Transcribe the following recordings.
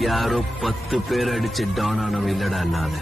யாரோ பத்து பேர் அடிச்ச டான் இல்லடா நானு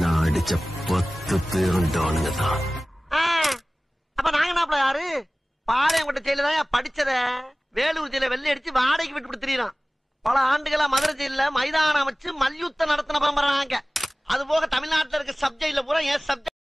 நான் அடிச்ச பத்து பேரும் டானுங்க தான். அப்ப நாங்க நாப்பல யாரு? பாளையங்கோட்டை ஜெயில தான் படிச்சத. வேலூர் ஜெயில வெள்ளை அடிச்சு வாடகைக்கு விட்டு திரியறான் பல ஆண்டுகளா மதுரை ஜெயில மைதானம் அமைச்சு மல்யுத்தம் நடத்தின பரம்பரை நாங்க. அது போக தமிழ்நாட்டுல இருக்க சப்ஜெக்ட்ல பூரா என் சப்ஜெக்ட்